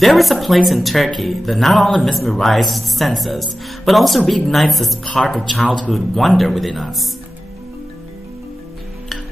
There is a place in Turkey that not only mesmerizes the senses, but also reignites the spark of childhood wonder within us.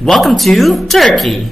Welcome to Turkey!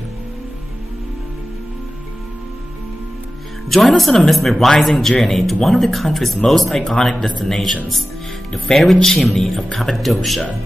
Join us on a mesmerizing journey to one of the country's most iconic destinations, the fairy chimney of Cappadocia.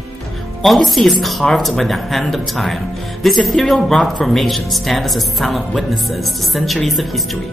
All you see is carved by the hand of time. These ethereal rock formations stand as silent witnesses to centuries of history.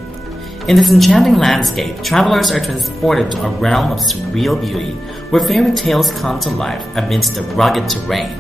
In this enchanting landscape, travelers are transported to a realm of surreal beauty where fairy tales come to life amidst the rugged terrain.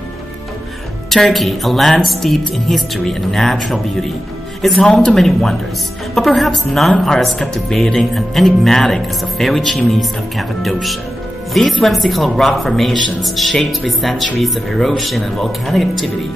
Turkey, a land steeped in history and natural beauty, is home to many wonders, but perhaps none are as captivating and enigmatic as the fairy chimneys of Cappadocia. These whimsical rock formations, shaped by centuries of erosion and volcanic activity,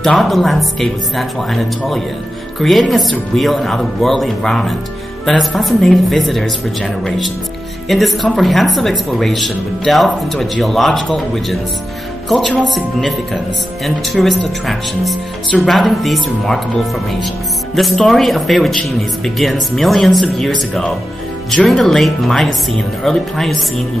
dot the landscape of central Anatolia, creating a surreal and otherworldly environment that has fascinated visitors for generations. In this comprehensive exploration, we delve into geological origins, cultural significance, and tourist attractions surrounding these remarkable formations. The story of fairy chimneys begins millions of years ago during the late Miocene and early Pliocene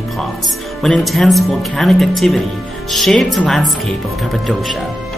epochs, when intense volcanic activity shaped the landscape of Cappadocia.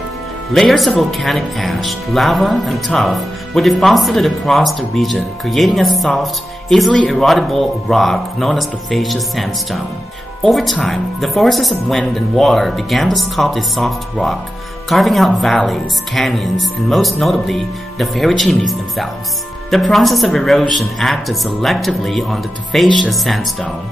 Layers of volcanic ash, lava, and tuff were deposited across the region, creating a soft, easily erodible rock known as tufaceous sandstone. Over time, the forces of wind and water began to sculpt a soft rock, carving out valleys, canyons, and most notably, the fairy chimneys themselves. The process of erosion acted selectively on the tufaceous sandstone,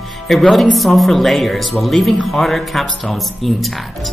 eroding softer layers while leaving harder capstones intact.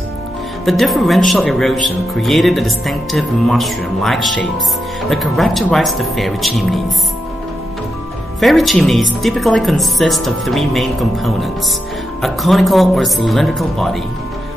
The differential erosion created the distinctive mushroom-like shapes that characterize the fairy chimneys. Fairy chimneys typically consist of three main components, a conical or cylindrical body,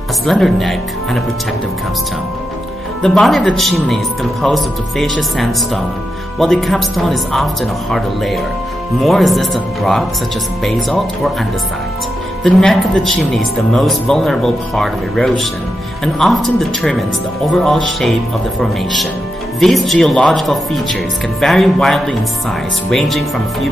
a slender neck, and a protective capstone. The body of the chimney is composed of tufaceous sandstone, while the capstone is often a harder layer, more resistant rock such as basalt or andesite. The neck of the chimney is the most vulnerable part of erosion and often determines the overall shape of the formation. These geological features can vary widely in size, ranging from a few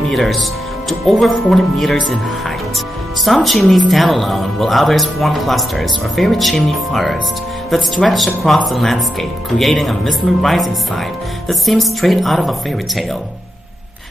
meters to over 40 meters in height. Some chimneys stand alone, while others form clusters or fairy chimney forest that stretch across the landscape, creating a mesmerizing sight that seems straight out of a fairy tale.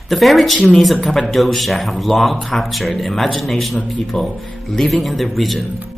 The fairy chimneys of Cappadocia have long captured the imagination of people living in the region.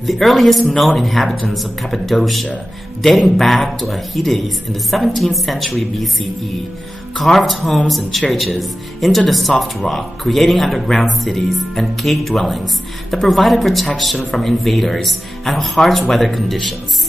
The earliest known inhabitants of Cappadocia, dating back to Aedes in the 17th century BCE, carved homes and churches into the soft rock, creating underground cities and cave dwellings that provided protection from invaders and harsh weather conditions.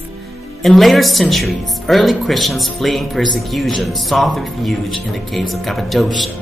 In later centuries, early Christians fleeing persecution sought refuge in the caves of Cappadocia,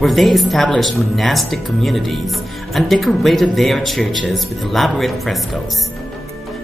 where they established monastic communities and decorated their churches with elaborate frescoes.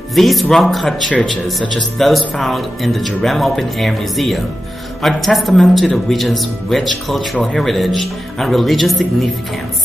These rock-cut churches, such as those found in the Göreme Open Air Museum, are testament to the region's rich cultural heritage and religious significance.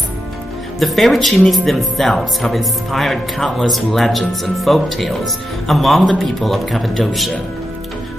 The fairy chimneys themselves have inspired countless legends and folk tales among the people of Cappadocia.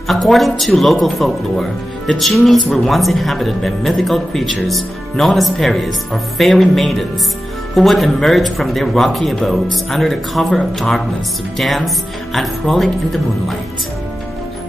According to local folklore, the chimneys were once inhabited by mythical creatures known as peris or fairy maidens who would emerge from their rocky abodes under the cover of darkness to dance and frolic in the moonlight.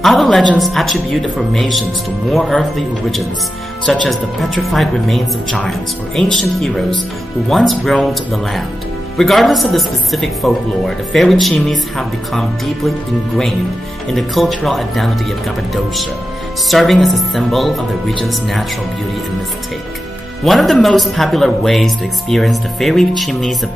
Other legends attribute the formations to more earthly origins, such as the petrified remains of giants or ancient heroes who once roamed the land. Regardless of the specific folklore, the fairy chimneys have become deeply ingrained in the cultural identity of Cappadocia, serving as a symbol of the region's natural beauty and mystique. One of the most popular ways to experience the fairy chimneys of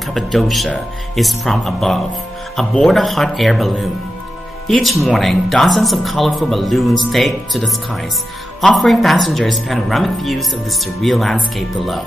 Cappadocia is from above, aboard a hot air balloon. Each morning, dozens of colorful balloons take to the skies, offering passengers panoramic views of the surreal landscape below.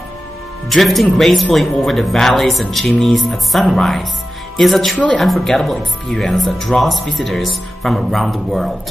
Drifting gracefully over the valleys and chimneys at sunrise is a truly unforgettable experience that draws visitors from around the world.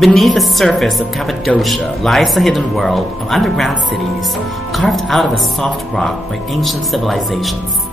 Beneath the surface of Cappadocia lies a hidden world of underground cities carved out of a soft rock by ancient civilizations.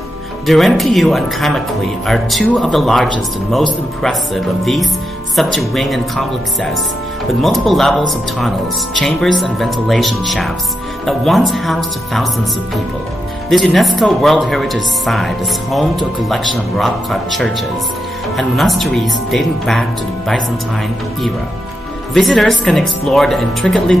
Derinkuyu and Kaymakli are two of the largest and most impressive of these subterranean complexes, with multiple levels of tunnels, chambers, and ventilation shafts that once housed thousands of people. This UNESCO World Heritage Site is home to a collection of rock-cut churches and monasteries dating back to the Byzantine era. Visitors can explore the intricately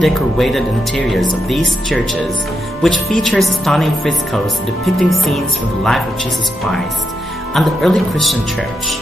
decorated interiors of these churches, which features stunning frescoes depicting scenes from the life of Jesus Christ and the early Christian church.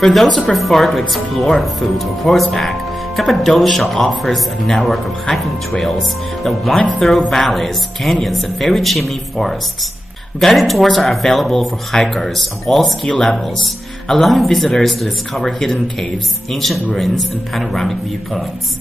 For those who prefer to explore on foot or horseback, Cappadocia offers a network of hiking trails that wind through valleys, canyons, and fairy chimney forests. Guided tours are available for hikers of all skill levels, allowing visitors to discover hidden caves, ancient ruins, and panoramic viewpoints.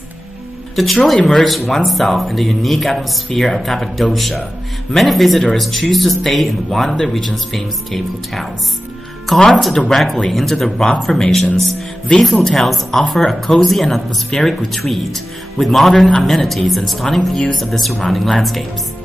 To truly immerse oneself in the unique atmosphere of Cappadocia, many visitors choose to stay in one of the region's famous cave hotels. Carved directly into the rock formations, these hotels offer a cozy and atmospheric retreat with modern amenities and stunning views of the surrounding landscapes.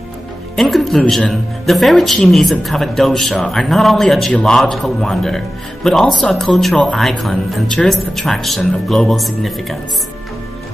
In conclusion, the fairy chimneys of Cappadocia are not only a geological wonder, but also a cultural icon and tourist attraction of global significance.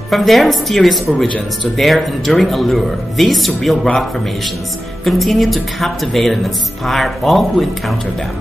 From their mysterious origins to their enduring allure, these surreal rock formations continue to captivate and inspire all who encounter them.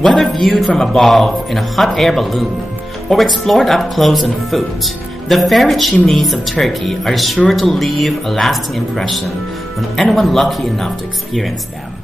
Whether viewed from above in a hot air balloon or explored up close on foot, the fairy chimneys of Turkey are sure to leave a lasting impression on anyone lucky enough to experience them.